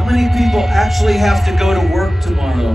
How many people actually have to go to work tomorrow?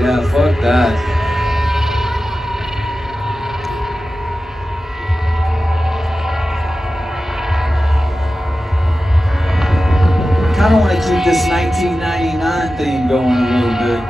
Yeah, fuck that. kind of want to keep this 1999 thing going a little bit.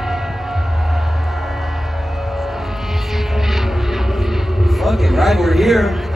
Fuck it, right? We're here.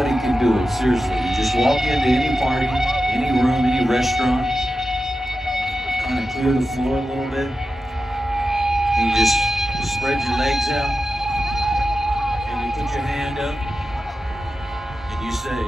Anybody can do it. Seriously. You just walk into any party, any room, any restaurant, kind of clear the floor a little bit, and you just spread your legs out and you put your hand up and you say,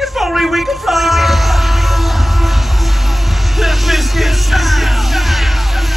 If only we could fly! Limp Bizkit style!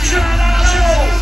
Shout out Joe!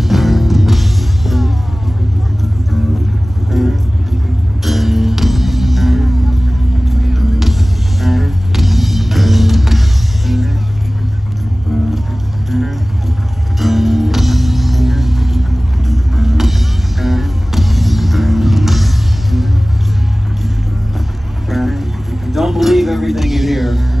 Who everything you blame?